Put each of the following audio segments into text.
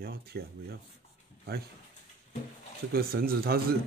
不要舔，不要。哎，这个绳子它是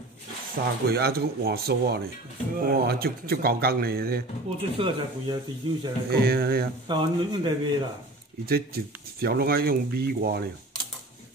沙鬼啊，这个换收啊嘞，哇，就就高刚嘞，我这车才贵啊，地上下来哎呀哎呀，台湾应该卖啦。伊这一条拢爱用米外嘞，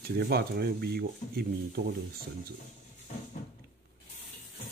一个肉总要用米外一米多的绳子。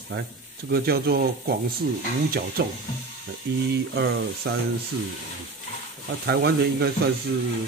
来，这个叫做广式五角粽，一二三四五，啊，台湾的应该算是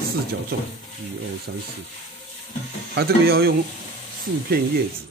四角粽，一二三四。它这个要用四片叶子，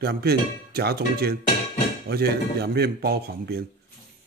两片夹中间，而且两片包旁边。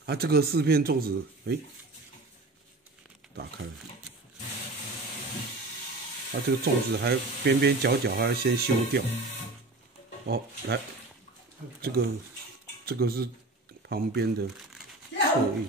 它这个四片粽子，哎，打开了。它这个粽子还边边角角还要先修掉。哦，来，这个这个是旁边的侧翼。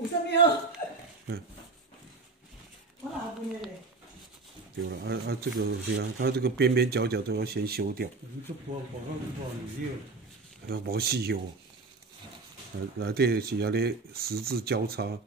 有啥物？对了，啊啊，这个对啊，它这个边边角角都要先修掉。你这包包到包里了。要无细修，内内底是安尼十字交叉。呀，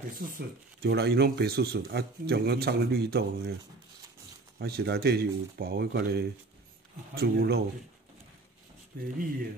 白叔叔。对啦，伊拢白叔叔，啊，将个藏绿豆，个，啊是内底是有包迄款的猪肉。白米的。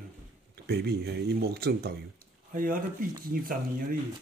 白米嘿，伊无正豆油。哎呀，都比鸡杂面啊你。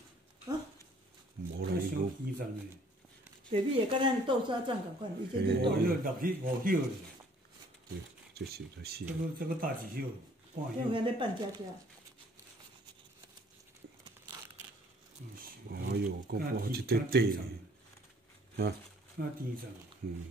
啊？无啦，伊无。鸡杂的。白米也跟咱豆沙酱共款，伊这是豆。六六七五九的。对，这是就是。这个这个大几小，半小。用安尼半家家。哎呦，够薄一点点的，啊。那甜上。嗯。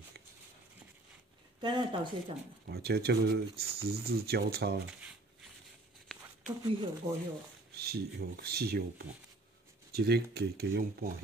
跟咱豆沙酱。啊，这这个十字交叉。我几号五号？四号四号半，一个加加用半号。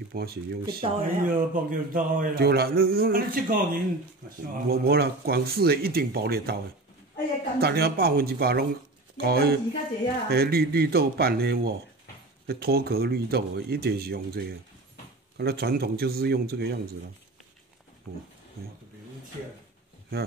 一般是用细。哎呦，保猎刀的啦。对啦，那那。啊，你这个人。无无啦，广式的一定保猎刀的。哎呀，大家百分之百拢搞迄，迄绿绿豆瓣的喎，迄脱壳绿豆的，一定是用这个。那传统就是用这个样子啦。哦。啊。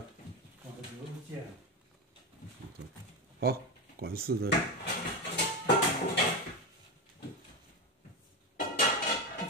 好，广式的。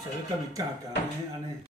才甲你教教安尼安尼。